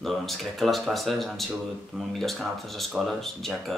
Doncs crec que les classes han sigut molt millors que en altres escoles, ja que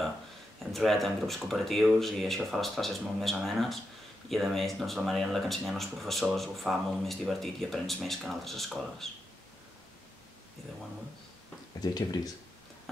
hem treballat en grups cooperatius i això fa les classes molt més amenes i a més doncs, la manera en la que ensenyen els professors ho fa molt més divertit i aprens més que en altres escoles. I de one was? Adjective please.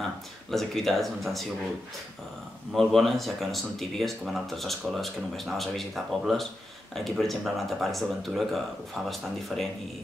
Ah, les activitats doncs, han sigut uh, molt bones, ja que no són típiques com en altres escoles que només anaves a visitar pobles. Aquí, per exemple, hem anat a parcs d'aventura, que ho fa bastant diferent i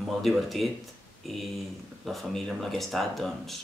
molt divertit, i la família amb la que he estat doncs,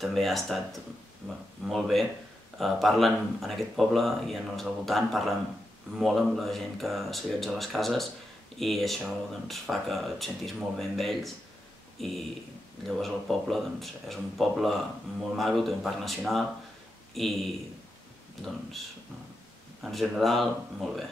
també ha estat molt bé. Uh, parlen en aquest poble i en els del voltant, parlen molt amb la gent que s'allotja a les cases i això doncs, fa que et sentis molt bé amb ells i llavors el poble doncs, és un poble molt maco, té un parc nacional i doncs, en general molt bé.